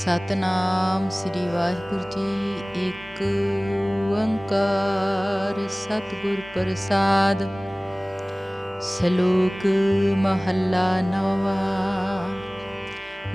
ਸਤਨਾਮ ਸ੍ਰੀ ਵਾਹਿਗੁਰੂ ਜੀ, ਇੱਕ ਓੰਕਾਰ ਸਤਿਗੁਰ ਪ੍ਰਸਾਦ, ਸ਼ਲੋਕ ਮਹੱਲਾ ਨਵਾ,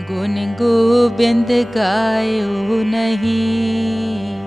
ਗੁਣ ਗੋਬਿੰਦ ਗਾਇਓ ਨਹੀਂ,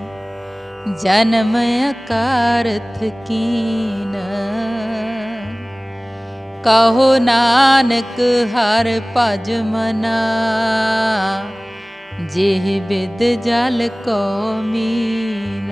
ਜਨਮ ਅਕਾਰਥ ਕੀਨ, ਕਹੋ ਨਾਨਕ ਹਰ ਭਜ ਮਨਾ ਜਿਹ ਬਿਦ ਜਲ ਕੋ ਮੀਨ।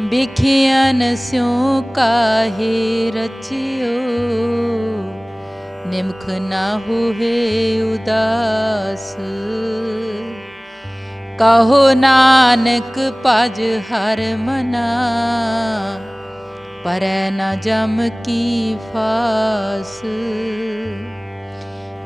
ਬਿਖਿਆਨ ਸਿਉ ਕਾਹੇ ਰਚਿਓ। ਨਿਮਖ ਨਾ ਹੋਏ ਉਦਾਸ। ਕਹੋ ਨਾਨਕ ਭਜ ਹਰ ਮਨਾ। ਪਰੈ ਨ ਜਮ ਕੀ ਫਾਸ।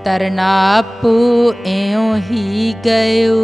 ਤਰਨਾਪੂ ਐਉ ਹੀ ਗਇਓ।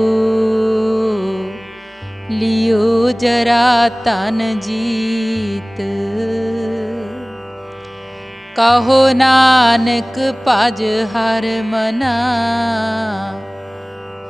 ਲਿਓ ਜਰਾ ਤਨ ਜੀਤ। ਕਹੋ ਨਾਨਕ ਭਜ ਹਰ ਮਨਾ।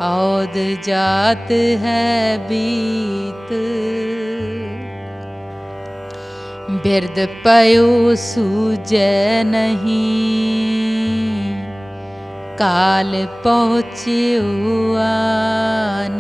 ਔਦ ਜਾਤ ਹੈ ਬੀਤ। ਬਿਰਦ ਪਇਓ ਸੂਜੈ ਨਹੀਂ। ਕਾਲ ਪਹੁੰਚਿਓ ਆਨ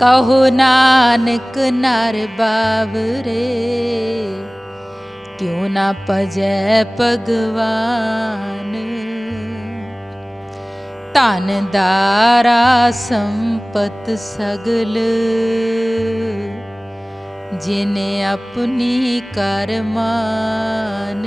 ਕਹੋ ਨਾਨਕ ਨਰ ਬਾਵਰੇ, ਕਿਉ ਨਾ ਪਜੈ ਭਗਵਾਨ। ਧਨ ਦਾਰਾ ਸੰਪਤ ਸਗਲ, ਜਿਨੇ ਆਪਣੀ ਕਰਮਾਨ।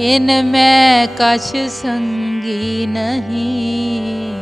ਇਨ ਮੈਂ ਕਛ ਸੰਗੀ ਨਹੀਂ।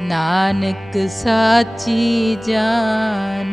ਨਾਨਕ ਸਾਚੀ ਜਾਨ,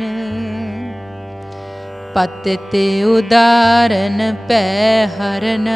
ਪਤ ਤੇ ਉਦਾਰਨ ਪੈ ਹਰਨ।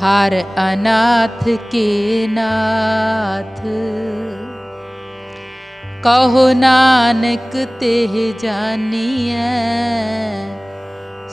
ਹਰ ਅਨਾਥ ਕੇ ਨਾਥ। ਕਹੋ ਨਾਨਕ ਤੇ ਜਾਨੀਐ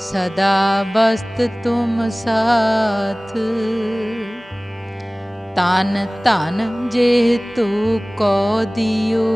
ਸਦਾ ਬਸਤ ਤੁਮ ਸਾਥ। ਤਨ ਧਨ ਜੇ ਤੂ ਕੋ ਦਿਓ।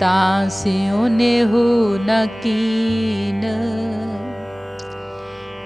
ਤਾਂ ਸਿਉ ਨੇ ਹੋ ਨ ਕੀਨ।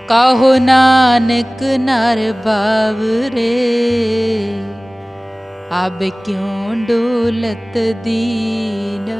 ਕਹੋ ਨਾਨਕ ਨਰ ਬਾਵਰੇ, ਅਬ ਕਿਉ ਡੋਲਤ ਦੀਨ?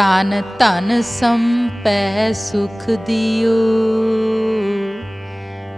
ਤਨ ਧਨ ਸੰਪੈ ਸੁਖ ਦਿਓ।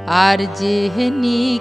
ਆਰ ਜਿਹਨੀ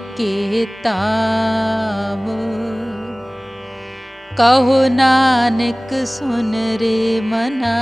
ਤਾਮ ਕਹੋ ਨਾਨਕ ਸੁਨ ਰੇ ਮਨਾ।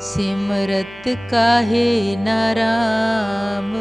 ਸਿਮਰਤ ਕਾਹੇ ਨਾਰਾਮ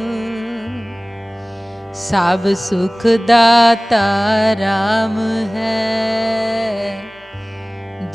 ਸਭ ਸੁਖ ਦਾਤਾ ਰਾਮ ਹੈ।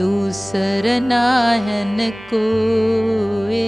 ਦੂਸਰ ਨਾਹਨ ਕੋਏ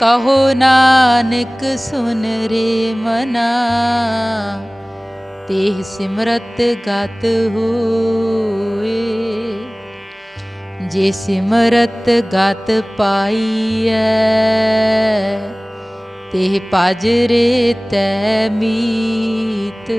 ਕਹੋ ਨਾਨਕ ਸੁਨ ਰੇ ਮਨਾ ਤੇ ਸਿਮਰਤ ਗਤ ਹੋਏ ਜੇ ਸਿਮਰਤ ਗਤ ਪਾਈਐ ਤੇ ਭਜ ਰੇ ਤੈ ਮੀਤ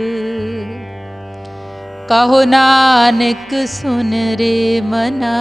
ਕਹੋ ਨਾਨਕ ਸੁਨ ਰੇ ਮਨਾ,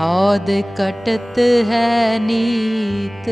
ਔਦ ਕਟਤ ਹੈ ਨੀਤ।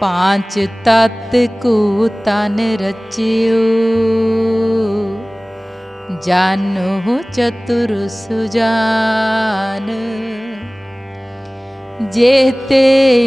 ਪਾਂਚ ਤਤ ਕੋ ਤਨ ਰਚਿਓ ਜਾਨੋ ਚਤੁਰ ਸੁਜਾਨ। ਜੇਤੇ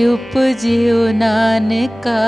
ਉਪਜਿਓ ਨਾਨਕਾ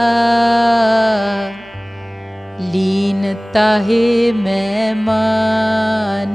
ਲੀਨ ਤਾਹੇ ਮੈਂ ਮਾਨ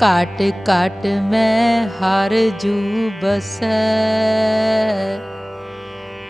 ਕਾਟ ਕਾਟ ਮੈਂ ਹਰ ਜੂ ਬਸੈ।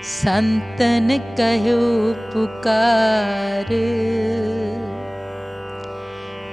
ਸੰਤਨ ਕਹਿਓ ਪੁਕਾਰ।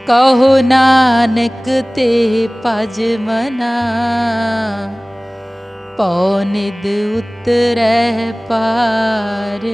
ਕਹੋ ਨਾਨਕ ਤੇ ਭਜ ਮਨਾ। ਪਉ ਨਿਦ ਉਤਰੈ ਪਾਰ।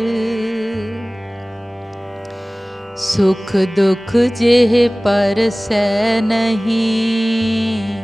ਸੁਖ ਦੁਖ ਜਿਹ ਪਰਸੈ ਨਹੀਂ।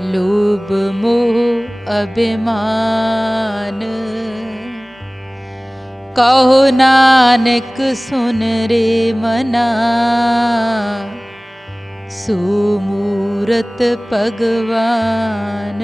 ਲੋਭ ਮੋਹ ਅਭਿਮਾਨ। ਕਹੋ ਨਾਨਕ ਸੁਨ ਰੇ ਮਨਾ। ਸੁਮੂਰਤ ਭਗਵਾਨ।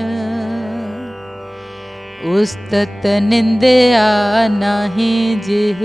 ਉਸਤਤ ਨਿੰਦਿਆ ਨਾਹੀ ਜਿਹ।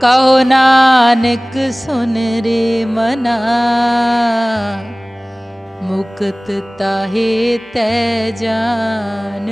ਕਹੋ ਨਾਨਕ, ਸੁਨ ਰੇ ਮਨਾ। ਮੁਕਤ ਤਾਹੇ ਤੈ ਜਾਨ।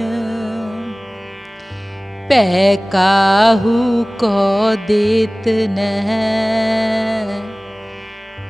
ਭੈ ਕਾਹੂ ਕੋ ਦੇਤ ਨਹਿ।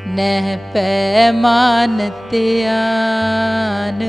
ਨਹਿ ਪੈ ਮਾਨ ਧਿਆਨ।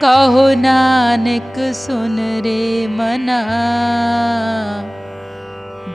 ਕਹੋ ਨਾਨਕ, ਸੁਨ ਰੇ ਮਨਾ।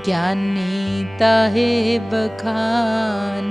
ਗਿਆਨੀ ਤਾਹੇ ਬਖਾਨ।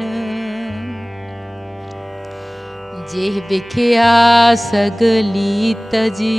ਜਿਹ ਵਿਖਿਆ ਸਗਲੀ ਤਜੀ,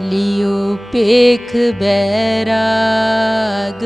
ਲਿਓ ਪੇਖ ਬੈਰਾਗ।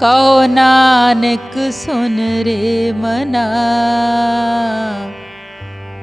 ਕਹੋ ਨਾਨਕ ਸੁਨ ਰੇ ਮਨਾ,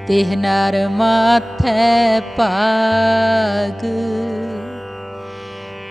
ਤਿਹ ਨਰ ਮਾਥੈ ਭਾਗ।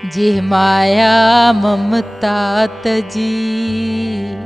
ਜਿਹ ਮਾਇਆ ਮਮਤਾ ਤਜੀ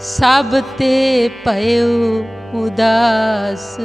ਸਭ ਤੇ ਭਇਓ ਉਦਾਸ।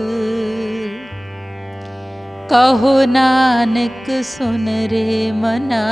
ਕਹੋ ਨਾਨਕ, ਸੁਨ ਰੇ ਮਨਾ,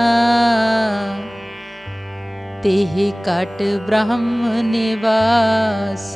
ਤੇਹ ਕਟ ਬ੍ਰਹਮ ਨਿਵਾਸ।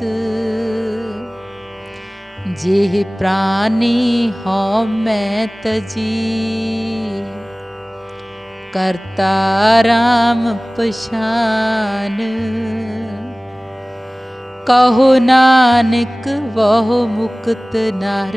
ਜਿਹ ਪ੍ਰਾਨੀ ਹਉ ਮੈਂ ਤਜੀ ਕਰਤਾ ਰਾਮ ਪਛਾਨ। ਕਹੋ ਨਾਨਕ, ਵਹੁ ਮੁਕਤ ਨਰ।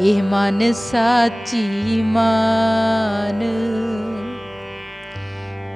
ਇਹ ਮਨ ਸਾਚੀ ਮਾਨ।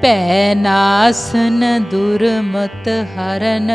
ਭੈ ਨਾਸਨ ਦੁਰਮਤ ਹਰਨ।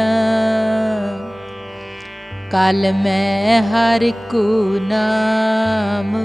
ਕਾਲ ਮੈਂ ਹਰ ਕੋ ਨਾਮ।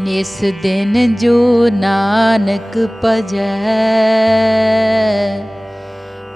ਨਿਸ ਦਿਨ ਜੋ ਨਾਨਕ ਭਜੈ,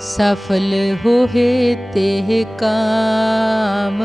ਸਫਲ ਹੋਏ ਤੇ ਕਾਮ।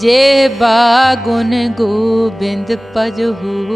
ਜੇ ਬਾਗੁਨ ਗੋਬਿੰਦ ਭਜਹੂ,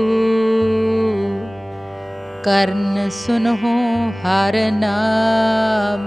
ਕਰਨ ਸੁਨਹੁ ਹਰ ਨਾਮ।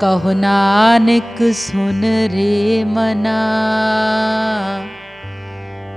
ਕਹੋ ਨਾਨਕ, ਸੁਨ ਰੇ ਮਨਾ।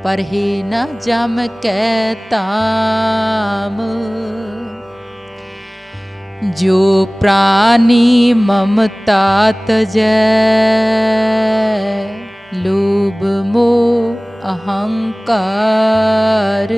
ਪਰਹੀ ਨ ਜਮ ਕੈ ਤਾਮ। ਜੋ ਪ੍ਰਾਨੀ ਮਮਤਾ ਤਜੈ ਲੋਭ ਮੋਹ ਅਹੰਕਾਰ।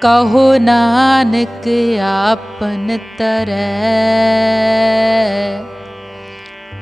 ਕਹੋ ਨਾਨਕ, ਆਪਨ ਤਰੈ।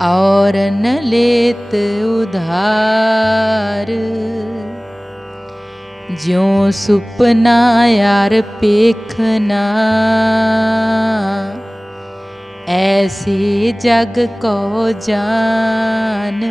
ਔਰਨ ਲੇਤ ਉਧਾਰ। ਜਿਉ ਸੁਪਨਾ ਯਾਰ ਪੇਖਨਾ ਐਸੀ ਜਗ ਕੋ ਜਾਨ।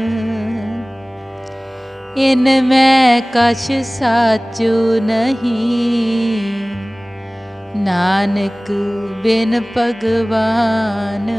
ਇਨ ਮੈਂ ਕਛ ਸਾਚੂ ਨਹੀਂ। ਨਾਨਕ ਬਿਨ ਭਗਵਾਨ।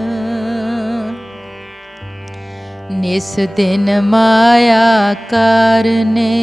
ਨਿਸ ਦਿਨ ਮਾਇਆ ਕਰਨੇ।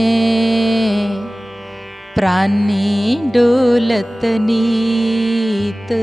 ਪ੍ਰਾਨੀ ਡੋਲਤ ਨੀਤ।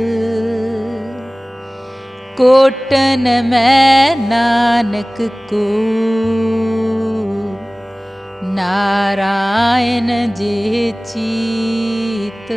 ਕੋਟਨ ਮੈਂ ਨਾਨਕ ਕੋ। ਨਾਰਾਇਣ ਜੀ ਚੀਤ।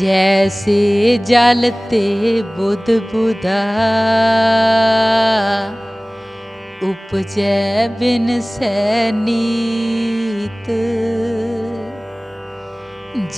ਜੈਸੇ ਜਲ ਤੇ ਬੁੱਧ ਬੁਧਾ, ਉਪਜੈ ਬਿਨ ਸੈ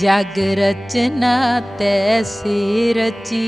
ਜਗ ਰਚਨਾ ਤੈਸੇ ਰਚੀ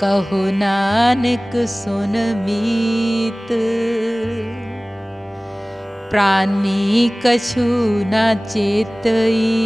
ਕਹੋ ਨਾਨਕ ਸੁਨ ਮੀਤ। ਪ੍ਰਾਨੀ ਕਛੂ ਨਾ ਚੇਤਈ।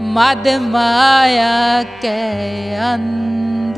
ਮਦ ਮਾਇਆ ਕੈ ਅੰਧ।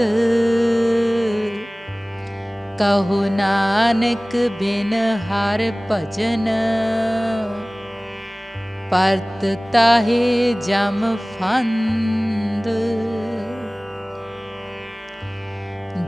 ਕਹੋ ਨਾਨਕ ਬਿਨ ਹਰ ਭਜਨ। ਪਰਤ ਤਾਹੇ ਜਮ ਫੰਦ।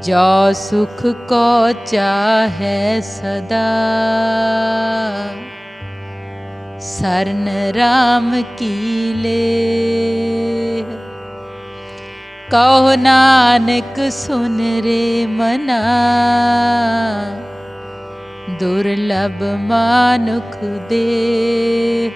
ਜੋ ਸੁਖ ਕੋ ਚਾਹੈ ਸਦਾ। ਸਰਨ ਰਾਮ ਕੀ ਲੇ ਕਹੋ ਨਾਨਕ ਸੁਨ ਰੇ ਮਨਾ। ਦੁਰਲਭ ਮਾਨੁਖ ਦੇ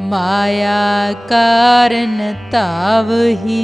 ਮਾਇਆ ਕਾਰਨ ਤਾਵਹੀ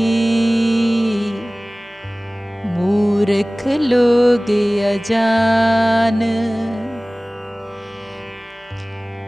ਮੂਰਖ ਲੋਗ ਅਜਾਨ।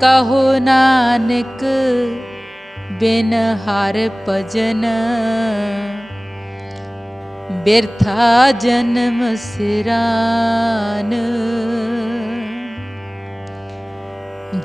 ਕਹੋ ਨਾਨਕ, ਬਿਨ ਹਰ ਭਜਨ। ਬਿਰਥਾ ਜਨਮ ਸਿਰਾਨ।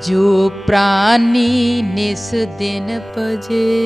ਜੋ ਪ੍ਰਾਨੀ ਨਿਸ ਦਿਨ ਭਜੇ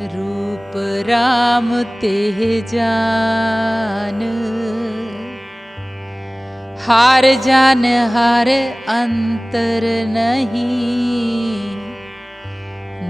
ਰੂਪ ਰਾਮ ਤੇ ਜਾਨ। ਹਾਰ ਜਨ, ਹਰ ਅੰਤਰ ਨਹੀਂ।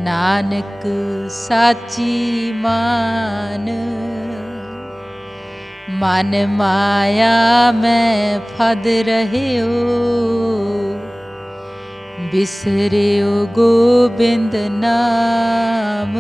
ਨਾਨਕ ਸਾਚੀ ਮਾਨ। ਮਨ ਮਾਇਆ ਮੈਂ ਫਦ ਰਹਿਓ। ਬਿਸਰਿਓ ਗੋਬਿੰਦ ਨਾਮ।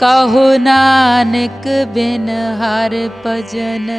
ਕਹੋ ਨਾਨਕ ਬਿਨ ਹਰ ਭਜਨ।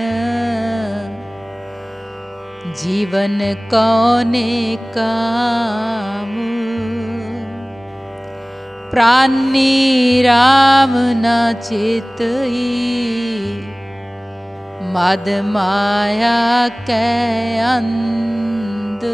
ਜੀਵਨ ਕੌਨੇ ਕਾਮ। ਪ੍ਰਾਨੀ ਰਾਮ ਨਾ ਚੇਤਈ। ਮਦ ਮਾਇਆ ਕੈ ਅੰਧ।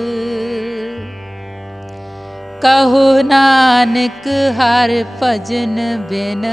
ਕਹੋ ਨਾਨਕ ਹਰ ਭਜਨ ਬਿਨ।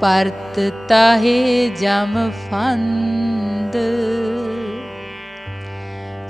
ਪਰਤ ਤਾਹੇ ਜਮ ਫੰਦ।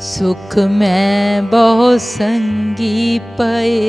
ਸੁਖ ਮੈਂ ਬਹੁ ਸੰਗੀ ਪਏ।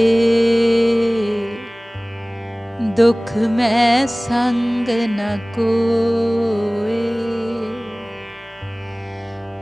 ਦੁਖ ਮੈਂ ਸੰਗ ਨ ਕੋਏ।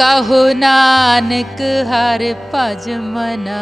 ਕਹੋ ਨਾਨਕ ਹਰ ਭਜ ਮਨਾ।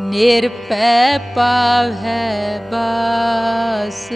ਨਿਰਪੈ ਪਾਵੈ ਬਾਸ।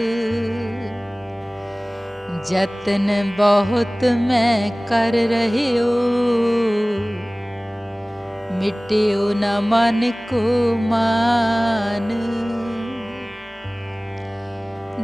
ਜਤਨ ਬਹੁਤ ਮੈਂ ਕਰ ਰਹਿਓ। ਮਿਟਿਓ ਨ ਮਨ ਕੋ ਮਾਨ।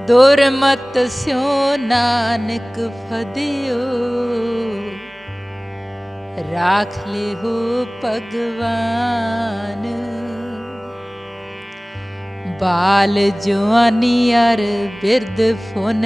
ਦੁਰਮਤ ਸਿਓ ਨਾਨਕ ਫਦਿਓ। ਰਾਖ ਲਿਓ ਭਗਵਾਨ। ਬਾਲ ਜਵਾਨੀ ਅਰ ਬਿਰਦ ਫੁਨ।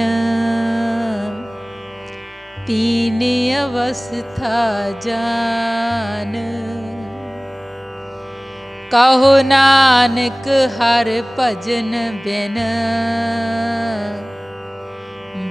ਤੀਨ ਅਵਸਥਾ ਜਾਨ। ਕਹੋ ਨਾਨਕ ਹਰ ਭਜਨ ਬਿਨ।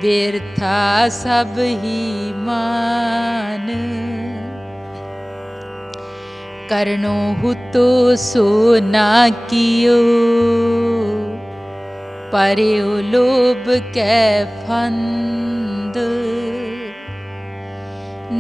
ਬਿਰਥਾ ਸਭ ਹੀ ਮਾਨ। ਕਰਨੋ ਹੁਤੋ ਸੋ ਨਾ ਕੀਓ, ਪਰਿਓ ਲੋਭ ਕੈ ਫੰਦ।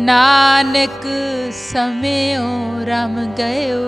ਨਾਨਕ ਸਮਿਓ ਰਮ ਗਇਓ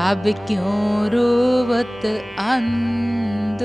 ਆਬ ਕਿਉ ਰੋਵਤ ਅੰਧ?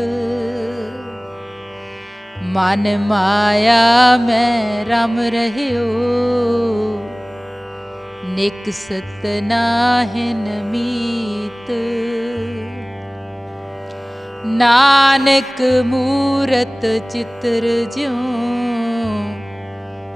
ਮਨ ਮਾਇਆ, ਮੈਂ ਰਮ ਰਹਿਓ। ਨਿਕਸਤ ਨਾਹਿਨ ਮੀਤ। ਨਾਨਕ ਮੂਰਤ ਚਿਤਰ ਜਿਉ,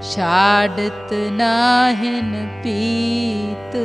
ਛਾੜਤ ਨਾਹਿਨ ਪੀਤ।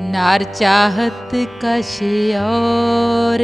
ਨਰ ਚਾਹਤ ਕਛ ਔਰ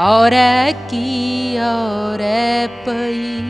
ਔਰੈ ਕੀ ਔਰੈ ਪਈ।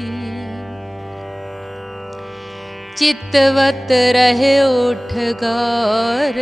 ਚਿਤਵਤ ਰਹਿ ਉਠ ਗੌਰ,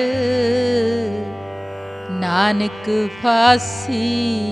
ਨਾਨਕ ਫਾਸੀ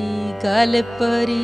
ਗਲ ਪਰੀ।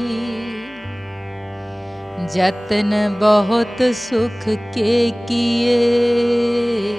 ਜਤਨ ਬਹੁਤ ਸੁਖ ਕੇ ਕੀਏ,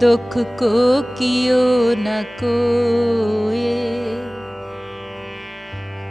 ਦੁਖ ਕੋ ਕਿਉ ਨ ਕੋਏ।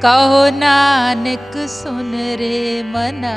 ਕਹੋ ਨਾਨਕ, ਸੁਨ ਰੇ ਮਨਾ।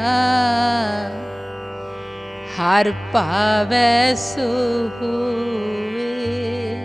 ਹਰ ਭਾਵੈ ਸੋ ਹੋਏ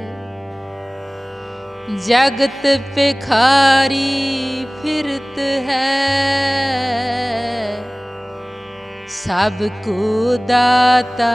ਜਗਤ ਪਿਖਾਰੀ ਫਿਰਤ ਹੈ। ਸਭ ਕੋ ਦਾਤਾ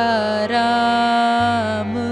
ਰਾਮ।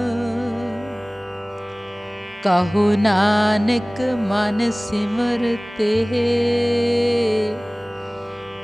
ਕਹੋ ਨਾਨਕ ਮਨ ਸਿਮਰ ਸਿਮਰਤੇ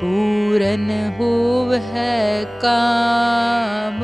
ਪੂਰਨ ਹੋਵ ਹੈ ਕਾਮ।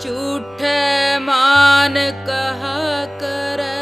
ਝੂਠੇ ਮਾਨ ਕਹਾ ਕਰੈ,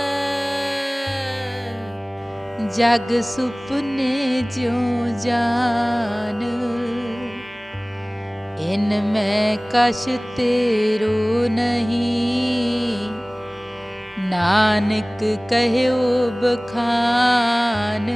ਜਗ ਸੁਪਨੇ ਜਿਉ ਜਾਨ। ਇਨ ਮੈਂ ਕਛ ਤੇਰੋ ਨਹੀਂ ਨਾਨਕ ਕਹਿਓ ਬਖਾਨ,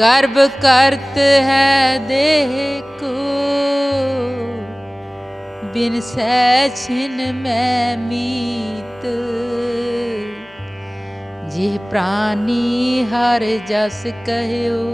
ਗਰਭ ਕਰਤ ਹੈ ਦੇਹ ਕੋ ਬਿਨ ਸੈ ਛਿਨ ਮੈਂ ਮੀਤ। ਜਿਹ ਪ੍ਰਾਨੀ ਹਰ ਜਸ ਕਹਿਓ,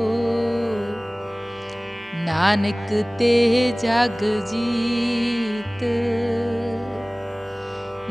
ਨਾਨਕ ਤੇ ਜਗ ਜੀਤ।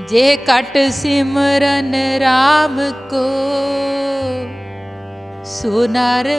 ਜੇ ਕਟ ਸਿਮਰਨ RAM ਕੋ ਸੋ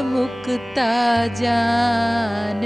ਮੁਕਤਾ ਜਾਨ।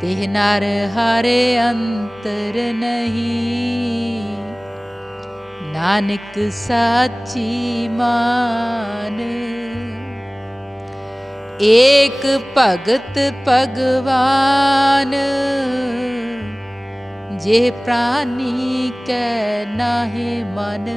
ਤੇ ਨਰ ਹਰੇ ਅੰਤਰ ਨਹੀਂ, ਨਾਨਕ ਸਾਚੀ ਮਾਨ। ਏਕ ਭਗਤ ਭਗਵਾਨ ਜੇ ਪ੍ਰਾਨੀ ਕੈ ਨਾਹਿ ਮਨ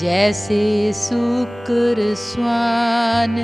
ਜੈਸੇ ਸੂਕਰ ਸਵਾਨ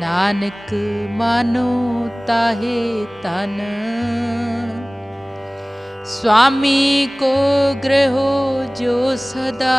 ਨਾਨਕ ਮਾਨੋ ਤਾਹੇ ਤਨ स्वामी को ग्रहो जो सदा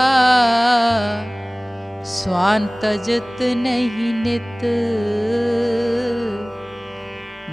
स्वान तजत नहीं नित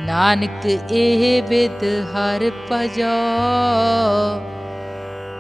ਨਾਨਕ, ਇਹ ਵਿਦ ਹਰ ਭਜੋ।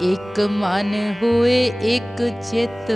ਇਕ ਮਨ ਹੋਏ, ਇਕ ਚਿਤ।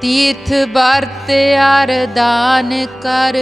ਤੀਰਥ ਵਰਤ ਅਰਦਾਨ ਕਰ।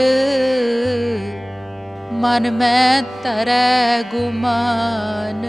ਮਨ ਮੈਂ ਤਰੈ ਗੁਮਾਨ।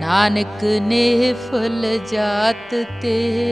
ਨਾਨਕ ਨੇ ਫੁੱਲ ਜਾਤ ਤੇ।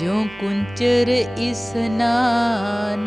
ਜਿਉ ਕੁੰਚਰ ਇਸਨਾਨ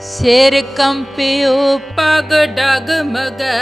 ਸਿਰ ਕੰਪਿਓ ਪਗ ਡਗ ਮਗੈ,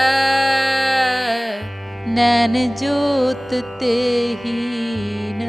ਨੈਣ ਜੋਤ ਤੇ ਹੀਨ।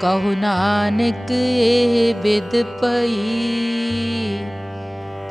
ਕਹു ਨਾਨਕ, ਇਹ ਬਿਦ ਪਈ,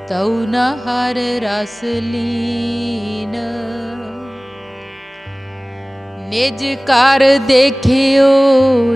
ਤਉ ਨ ਹਰ ਰਸ ਲੀਨ। ਨਿਜ ਕਰ ਦੇਖਿਓ,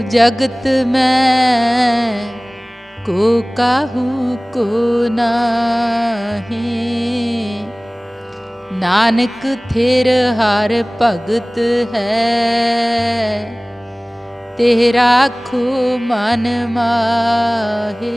ਜਗਤ ਮੈਂ ਕੋ ਕਾਹੂ ਕੋ ਨਾਹੀ। ਨਾਨਕ, ਥਿਰ ਹਰ ਭਗਤ ਹੈ, ਤੇਰਾ ਖੂ ਮਨ ਮਾਹੇ।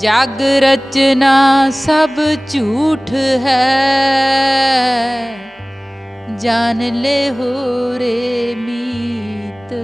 ਜਗ ਰਚਨਾ ਸਭ ਝੂਠ ਹੈ ਜਾਣ ਲੈ ਹੋ ਰੇ ਮੀਤ।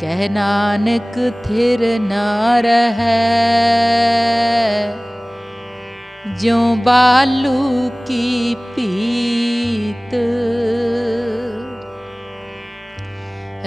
ਕਹਿ ਨਾਨਕ ਥਿਰ ਨਾ ਰਹੈ। ਜਿਉ ਬਾਲੂ ਕੀ ਪੀਤ।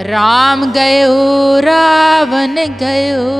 ਰਾਮ ਗਇਓ ਰਾਵਨ ਗਇਓ।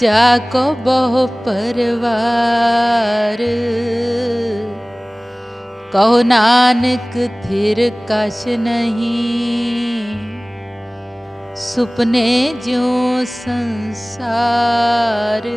ਜਾ ਕੋ ਬਹੁ ਪਰਵਾਰ ਕਹੋ ਨਾਨਕ ਥਿਰ ਕਛ ਨਹੀਂ ਸੁਪਨੇ ਜਿਉ ਸੰਸਾਰ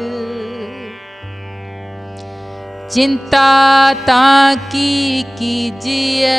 ਚਿੰਤਾ ਤਾਂ ਕੀ ਕੀਜੀਐ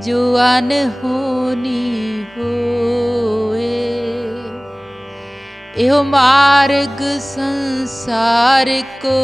ਜੋ ਅਨਹੋਨੀ ਹੋਏ ਇਹੋ ਮਾਰਗ ਸੰਸਾਰ ਕੋ।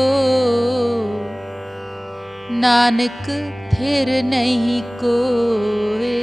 ਨਾਨਕ ਥਿਰ ਨਹੀਂ ਕੋਏ।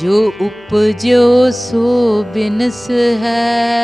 ਜੋ ਉਪਜਿਓ ਸੋ ਬਿਨਸ ਹੈ।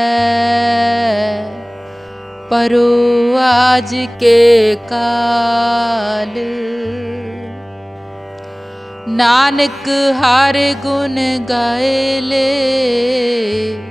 ਪਰੋ ਆਜ ਕੇ ਕਾਲ। ਨਾਨਕ ਹਰ ਗੁਣ ਗਾਏ ਲੇ।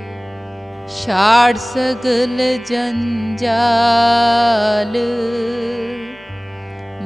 ਛਾੜ ਸਗਲ ਜੰਜਾਲ।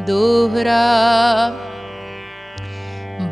ਦੋਹਰਾ,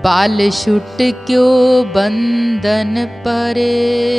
ਬਾਲ ਛੁੱਟ ਕਿਉ ਬੰਧਨ ਪਰੇ।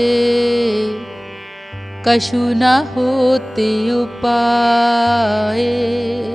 ਕਸ਼ੂ ਨਾ ਹੋਤੇ ਉਪਾਏ।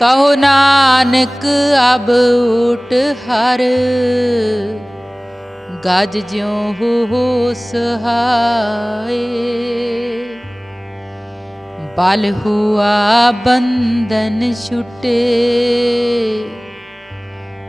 ਕਹੋ ਨਾਨਕ ਅਬ ਉਟ ਹਰ। ਗਜ ਜਿਉ ਹੋ ਸਹਾਏ। ਬਲ ਹੁਆ ਬੰਧਨ ਛੁਟੇ।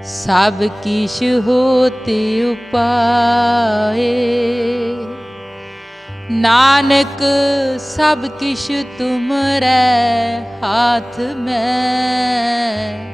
ਸਭ ਕਿਛ ਹੋਤੇ ਉਪਾਏ। ਨਾਨਕ, ਸਭ ਕਿਛ ਤੁਮਰੈ ਹਾਥ ਮੈਂ।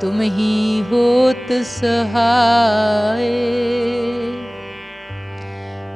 ਤੁਮ ਹੀ ਹੋਤ ਸਹਾਏ।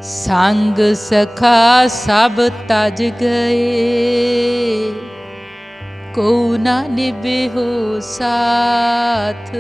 ਸੰਗ ਸਖਾ ਸਭ ਤਜ ਗਏ। ਕੋ ਨਾ ਨਿਭਿਓ ਸਾਥ।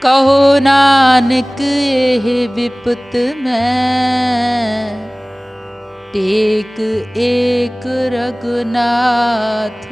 ਕਹੋ ਨਾਨਕ, ਇਹ ਵਿਪਤ ਮੈਂ। ਟੇਕ ਏਕ ਰਗਨਾਥ।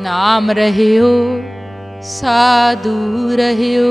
ਨਾਮ ਰਹਿਓ, ਸਾਧੂ ਰਹਿਓ।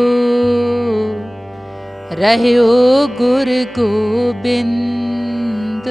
ਰਹਿਓ ਗੁਰ ਗੋਬਿੰਦ।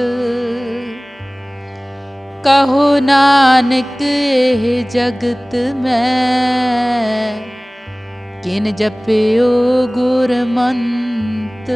ਕਹੋ ਨਾਨਕ, ਇਹ ਜਗਤ ਮੈਂ। ਕਿਨ ਜਪਿਓ ਗੁਰਮੰਤ।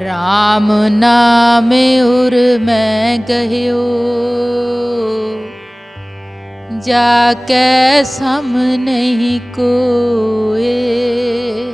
ਰਾਮ ਨਾਮ ਉਰ ਮੈਂ ਗਹਿਓ ਜਾ ਕੇ ਸਮ ਨਹੀਂ ਕੋਏ।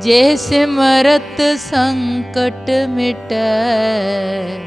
ਜੇ ਸਿਮਰਤ ਸੰਕਟ ਮਿਟੈ,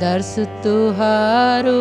ਦਰਸ ਤੁਹਾਰੋ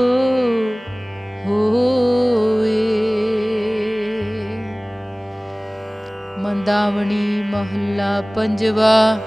ਹੋਏ ਮੰਦਾਵਣੀ ਮਹੱਲਾ ਪੰਜਵਾ,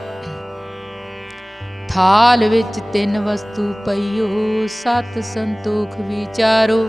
ਥਾਲ ਵਿੱਚ ਤਿੰਨ ਵਸਤੂ ਪਈਓ, ਸਤ ਸੰਤੋਖ ਵਿਚਾਰੋ।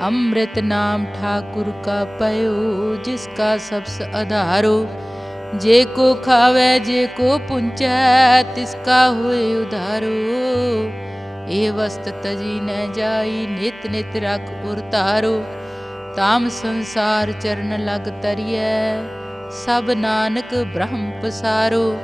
ਅੰਮ੍ਰਿਤ ਨਾਮ ਠਾਕੁਰ ਕਾ ਪਇਓ, ਜਿਸ ਕਾ ਸਬਸ ਆਧਾਰੋ ਜੇ ਕੋ ਖਾਵੇ, ਜੇ ਕੋ ਪੁੰਚੈ, ਤਿਸ ਕਾ ਹੋਏ ਉਧਾਰੋ। ਇਹ ਵਸਤ ਤਜੀ ਨ ਜਾਈ, ਨਿਤ ਨਿਤ ਰਖ ਉਰਤਾਰੋ ਤਾਮ ਸੰਸਾਰ ਚਰਨ ਲਗ ਤਰੀਐ, ਸਭ ਨਾਨਕ ਬ੍ਰਹਮ ਪਸਾਰੋ।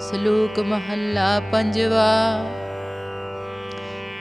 ਸ਼ਲੋਕ ਮਹੱਲਾ ਪੰਜਵਾ,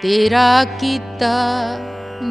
ਤੇਰਾ ਕੀਤਾ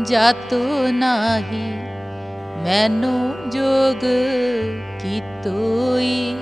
ਜਾਤੋ ਨਾਹੀ ਮੈਨੂੰ ਜੋਗ ਕੀਤੋਈ।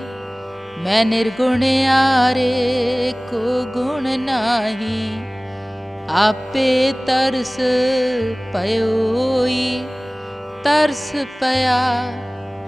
ਮੈਂ ਨਿਰਗੁਣ ਆਰੇ ਕੋ ਗੁਣ ਨਾਹੀ। ਆਪੇ ਤਰਸ ਪਇਓਈ। ਤਰਸ ਪਿਆ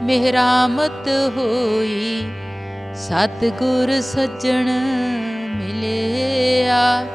ਮਿਹਰਾਮਤ ਹੋਈ। ਸਤਿਗੁਰ ਸੱਜਣ ਮਿਲਿਆ।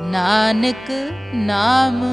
ਨਾਨਕ ਨਾਮ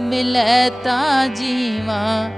ਮਿਲੈ ਤਾਂ ਜੀਵਾ।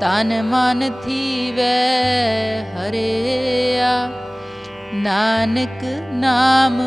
ਤਨ ਮਨ ਥੀਵੈ ਹਰਿਆ। ਨਾਨਕ ਨਾਮ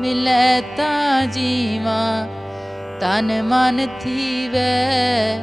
ਮਿਲੈ ਤਾਂ ਜੀਵਾ, ਤਨ ਮਨ ਥੀਵੈ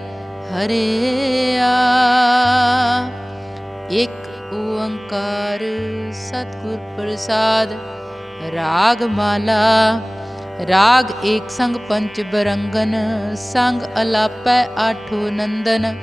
ਹਰਿਆ। ਇੱਕ ਓੰਕਾਰ ਸਤਿਗੁਰ ਪ੍ਰਸਾਦ, ਰਾਗ ਮਾਲਾ, ਰਾਗ ਏਕ ਸੰਗ ਪੰਚ ਬਰੰਗਨ, ਸੰਗ ਅਲਾਪੈ ਆਠੋ ਨੰਦਨ।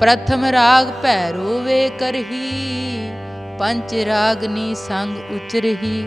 ਪ੍ਰਥਮ ਰਾਗ ਭੈਰੋ ਵੇ ਕਰਹੀ ਪੰਚ ਰਾਗਨੀ ਸੰਗ ਉਚਰਹੀ।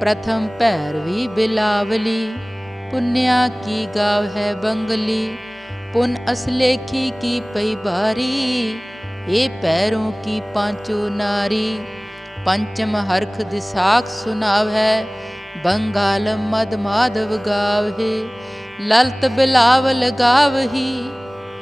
ਪ੍ਰਥਮ ਭੈਰਵੀ ਬਿਲਾਵਲੀ, ਪੁੰਨਿਆ ਕੀ ਗਾਵ ਹੈ ਬੰਗਲੀ। ਪੁਨ ਅਸਲੇਖੀ ਕੀ ਪਈ ਬਾਰੀ ਇਹ ਪੈਰੋਂ ਕੀ ਪਾਂਚੋ ਨਾਰੀ। ਪੰਚਮ ਹਰਖ ਦਿਸਾਖ ਹੈ ਬੰਗਾਲ ਮਦ ਮਾਧਵ ਗਾਵਹਿ ਲਲਤ ਬਿਲਾਵਲ ਗਾਵਹੀ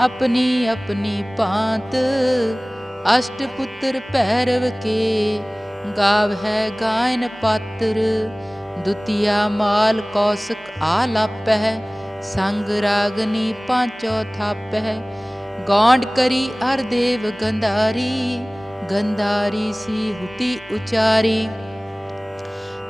ਆਪਣੀ ਆਪਣੀ ਪਾਂਤ ਅਸ਼ਟ ਪੁੱਤਰ ਭੈਰਵ ਕੇ, ਗਾਵ ਹੈ ਗਾਇਨ ਪਾਤਰ। ਦੁਤੀਆ ਮਾਲ ਕੌਸਕ ਆਲਾਪਹਿ ਸੰਗ ਰਾਗਨੀ ਪਾਂਚੋ ਥਾਪਹਿ। ਗੌਂਡ ਕਰੀ ਅਰ ਦੇਵ ਗੰਧਾਰੀ ਗੰਧਾਰੀ ਸੀ ਹੁਤੀ ਉਚਾਰੀ।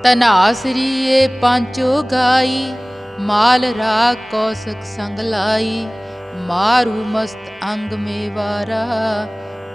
ਤਨਾਸਰੀਏ ਪਾਂਚੋ ਗਾਈ, ਮਾਲ ਰਾਗ ਕੌਸਕ ਸੰਗ ਲਾਈ। ਮਾਰੂ ਮਸਤ ਅੰਗ ਮੇ ਵਾਰਾ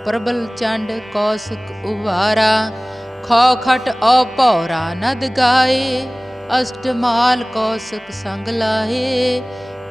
ਪ੍ਰਬਲ ਚੰਡ ਕੌਸਕ ਉਵਾਰਾ। ਖੋ ਖਟ ਔ ਭੌਰਾ ਨਦ ਗਾਏ ਅਸ਼ਟਮਾਲ ਕੌਸਕ ਸੰਗ ਲਾਏ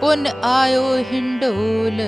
ਪੁਨ ਆਇਓ ਹਿੰਡੋਲ,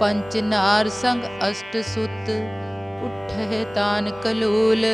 ਪੰਚ ਨਾਰ ਸੰਗ ਅਸ਼ਟ ਸੁਤ, ਉਠਹਿ ਤਾਨ ਕਲੋਲ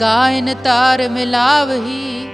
ਗਾਇਨ ਤਾਰ ਮਿਲਾਵਹੀ,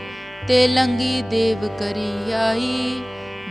ਤੇ ਲੰਗੀ ਦੇਵ ਕਰੀ ਆਈ।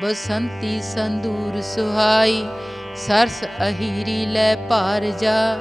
ਬਸੰਤੀ ਸੰਦੂਰ ਸੁਹਾਈ, ਸਰਸ ਅਹੀਰੀ ਲੈ ਭਾਰ ਜਾ,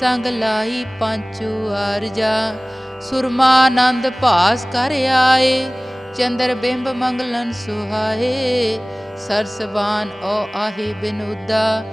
ਸੰਗ ਲਾਈ ਪਾਂਚੋ ਆਰਜਾ ਸੁਰਮਾਨੰਦ ਭਾਸ ਕਰ ਆਏ, ਚੰਦਰ ਬਿੰਬ ਮੰਗਲਨ ਸੁਹਾਏ। ਸਰਸਵਾਨ ਓ ਆਹੇ ਬਿਨੁਦਾ,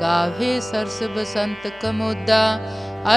ਗਾਵੇ ਸਰਸ ਬਸੰਤ ਕਮੋਦਾ।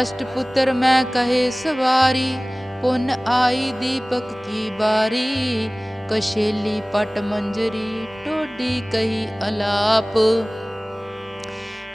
ਅਸ਼ਟ ਪੁੱਤਰ ਮੈਂ ਕਹੇ ਸਵਾਰੀ, ਪੁਨ ਆਈ ਦੀਪਕ ਕੀ ਬਾਰੀ। ਕਸ਼ੇਲੀ ਪਟ ਮੰਜਰੀ ਟੋਡੀ ਕਹੀ ਅਲਾਪ।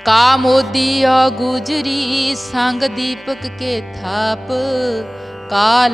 ਕਾ ਔ ਗੁਜਰੀ, ਸੰਗ ਦੀਪਕ ਕੇ ਥਾਪ। ਕਾ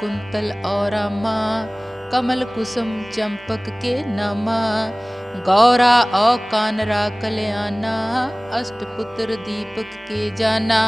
ਕੁੰਤਲ ਔ ਰਾਮਾ ਕਮਲ ਕੁਸਮ ਚੰਪਕ ਕੇ ਨਾਮਾ। ਗੌਰਾ ਔ ਕਾਨਰਾ ਕਲਿਆਣਾ, ਅਸ਼ਟ ਪੁੱਤਰ ਦੀਪਕ ਕੇ ਜਾਨਾ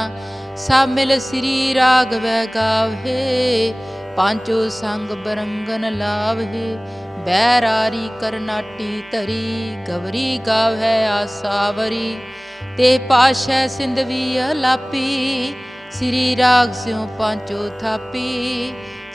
ਸਭ ਮਿਲ ਸ੍ਰੀ ਰਾਗਵੈ ਗਾਵੇ ਪਾਂਚੋ ਸੰਗ ਬਰੰਗਨ ਲਾਵਹਿ। ਬੈਰਾਰੀ ਕਰਨਾਟੀ ਧਰੀ, ਗਵਰੀ ਗਾਵੈ ਆਸਾਵਰੀ ਤੇ ਪਾਸ਼ੈ ਸਿੰਧਵੀ ਅਲਾਪੀ, ਸ੍ਰੀ ਰਾਗ ਸਿਉ ਪਾਂਚੋ ਥਾਪੀ।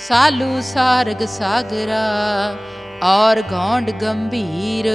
ਸਾਲੂ ਸਾਰਗ ਸਾਗਰਾ, ਔਰ ਗੌਂਡ ਗੰਭੀਰ।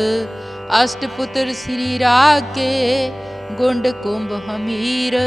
ਅਸ਼ਟ ਪੁੱਤਰ ਸ੍ਰੀ ਰਾਗ ਕੇ ਗੁੰਡ ਕੁੰਭ ਹਮੀਰ।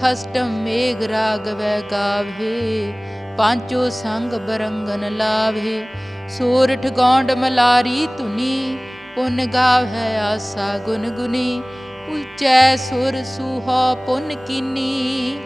ਖਸਟਮ ਮੇਘ ਰਾਗ ਵੈ ਗਾਵੇ ਪਾਂਚੋ ਸੰਗ ਬਰੰਗਨ ਲਾਵੇ ਸੂਰਠ ਗੌਂਡ ਮਲਾਰੀ ਧੁਨੀ, ਪੁਨ ਗਾਵੈ ਆਸਾ ਗੁਨ ਗੁਨੀ ਉਚੈ ਸੁਰ ਸੁਹਾ ਪੁਨ ਕੀਨੀ।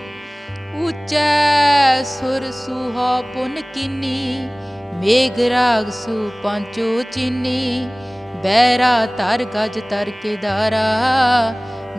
ਉਚੈ ਸੁਰ ਸੁਹਾ ਪੁਨ ਕੀਨੀ, ਮੇਘ ਰਾਗ ਸੁ ਪਾਂਚੋ ਚੀਨੀ। ਬੈਰਾ ਤਰ ਗਜ ਤਰ ਕੇਦਾਰਾ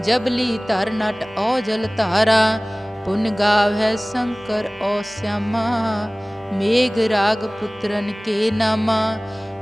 ਜਬਲੀ ਤਰ ਨਟ ਔ ਜਲ ਧਾਰਾ। ਪੁਨ ਗਾਵੈ ਸ਼ੰਕਰ ਔ ਸਿਆਮਾ ਮੇਘ ਰਾਗ ਪੁੱਤਰਨ ਕੇ ਨਾਮਾ,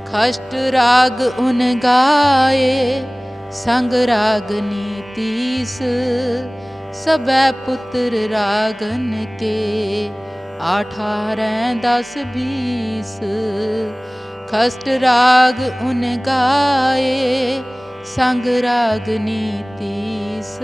ਖਸ਼ਟ ਰਾਗ ਉਨ ਗਾਏ, ਸੰਗ ਰਾਗ ਨੀਤੀਸ ਸਬੈ ਪੁੱਤਰ ਰਾਗਨ ਕੇ ਆਠਾਰੈ ਦਸ ਬੀਸ, ਖਸਟ ਰਾਗ ਉਨ ਗਾਏ, ਸੰਗ ਰਾਗ ਤੀਸ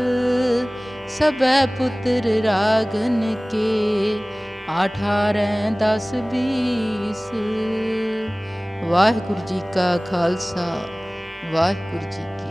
ਸਬੈ ਪੁੱਤਰ ਰਾਗਨ ਕੇ ਆਠਾਰੈ ਦਸ ਬੀਸ ਵਾਹਿਗੁਰੂ ਜੀ ਕਾ ਖਾਲਸਾ ਵਾਹਿਗੁਰੂ ਜੀ ਕੀ